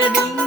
সাজিল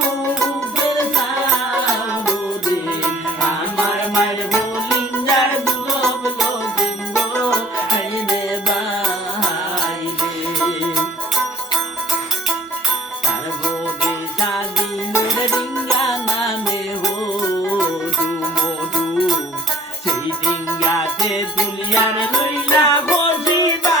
সেই ডিঙ্গাতে তুলিয়ার লইলা বসিবা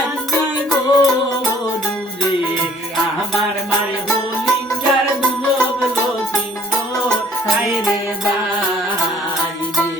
আন্দি গরু রে আমার মারে হলিঙ্গার দুলব লকিঙ্গ হাই রে বাইরে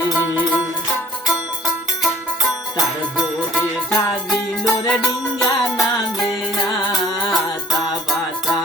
তার বোরে সাজিল রে ডিঙ্গা নামে আতা বাতা।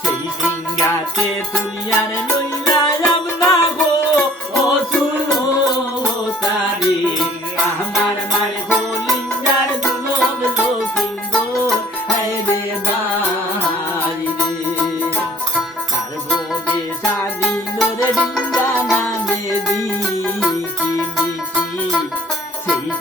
সেই ডিঙ্গাতে তুলিয়ার লইলা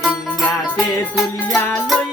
ডিঙ্গাতে তুলিয়া লইলা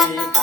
এই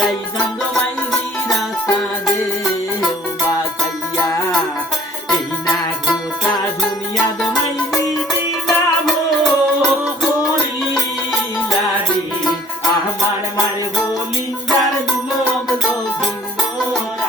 সঙ্গ মাইরি রাস্তা দে বাতাইয়া এই না গোটা দুনিয়া তো মাইরি দিলাম করিলা রে। আমার মারে বলিন্দার দুলব লকিন্দ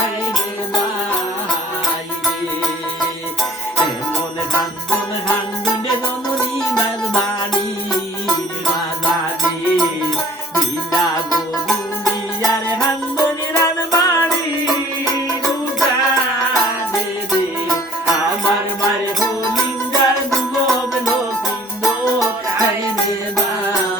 আইরে বাইরে এমন হান্দন হান্দনে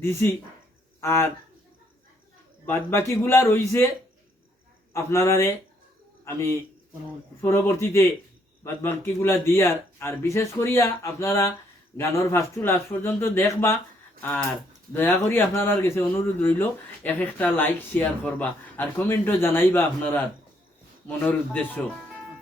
দিছি। আর বাদ বাকিগুলা রইছে আপনারারে আমি পরবর্তীতে বাদ বাকিগুলা দিই আর আর বিশেষ করিয়া আপনারা গানের ফার্স্ট লাস্ট পর্যন্ত দেখবা। আর দয়া করি আপনার কাছে অনুরোধ রইল এক একটা লাইক শেয়ার করবা আর কমেন্টও জানাইবা আপনারা মনের উদ্দেশ্য।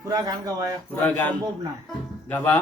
পুরা গান গাওয়া পুরা গান। সম্ভব না। গাবা।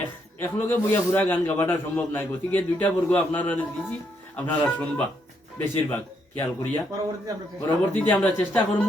এক- একলগে বইয়া পুরা গান গাবাটা সম্ভব নাই। গতিকে দুইটা বর্গ আপনারা দিছি। আপনারা শুনবা বেশিরভাগ খেয়াল করিয়া। পরবর্তীতে আমরা চেষ্টা করব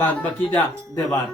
বাদ বাকিটা দেবার।